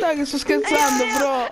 Dai che sto scherzando, bro.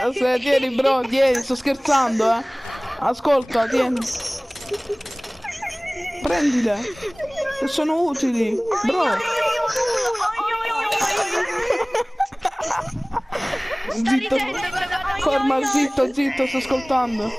Aspetta, tieni, bro, tieni, sto scherzando, eh. Ascolta, tieni. Prendile. Sono utili, bro. Zitto. Corma, zitto, zitto, sto ascoltando.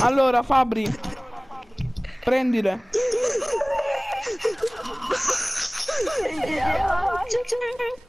Allora, Fabri. Prendile.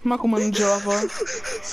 Ma come non ce la fa?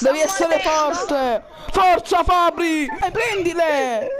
Devi essere forte! Forza Fabri! E prendile!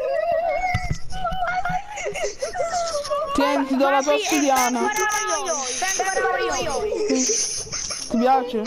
Tieni, ti do la tua ossidiana. Ti piace?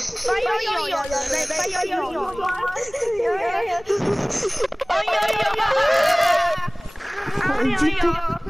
Zitto.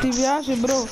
Ti piace, bro?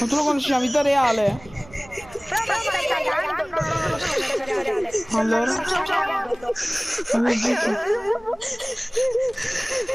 Ma tu lo conosci la vita reale? Allora? Allora, zitto.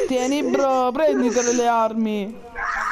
Tieni, bro, prenditele le armi.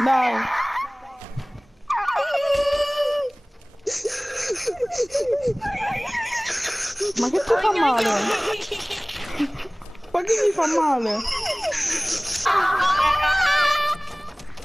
Dai. Ma che ti fa male? Ma che ti fa male?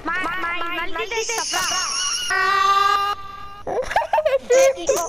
Ma, ma, ma il mal di testa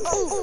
oi.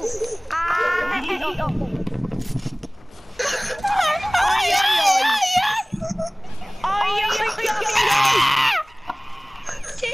Sì.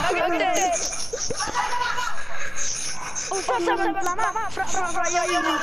Ma che Oh, forza, forza, ma, ma, ma, fra, fra, fra, io, io, io.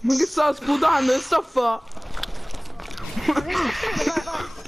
Ma che sta sputando? Che sta a fa?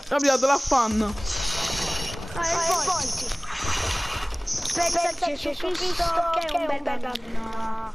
Capito, la fanno. Pensa a Gesù Cristo che è un bel bambino.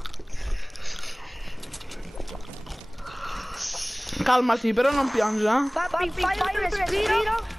Calmati, però non piangere, eh? Fabri, fai un respiro.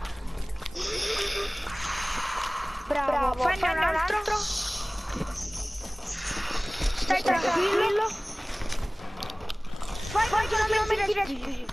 Bravo, fai un altro. Stai tranquillo. Fai continuamente respiri.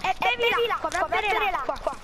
E bevi l'acqua, per bere l'acqua.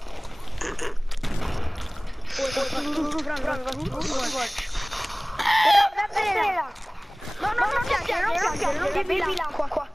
No, no, non piangere, non piangere, non bevi l'acqua.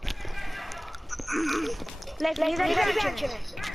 Lei finita di piangere. Lei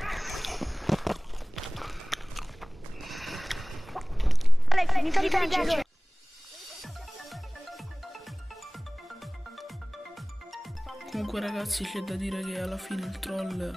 Comunque ragazzi c'è da dire che alla fine il troll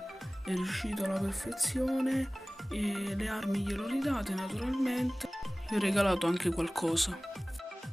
è riuscito alla perfezione e le armi glielo ridate naturalmente. Vi ho regalato anche qualcosa.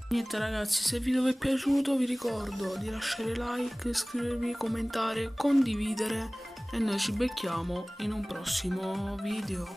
Niente ragazzi, se il video vi è piaciuto vi ricordo di lasciare like, iscrivervi, commentare, condividere e noi ci becchiamo in un prossimo video.